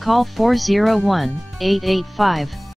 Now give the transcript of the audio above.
Call 401 885